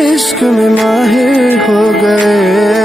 इश्क में माहिर हो गए।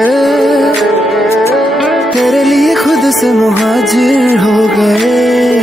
तेरे लिए खुद से मुहाजिर हो गए।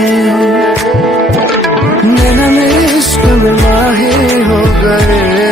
नैना मेरे इश्क में माहिर हो गए।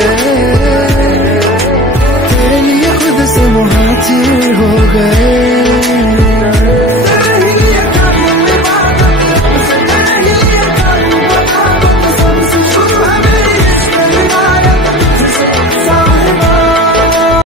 तेरे लिए खुद से मुहाजिर हो गए।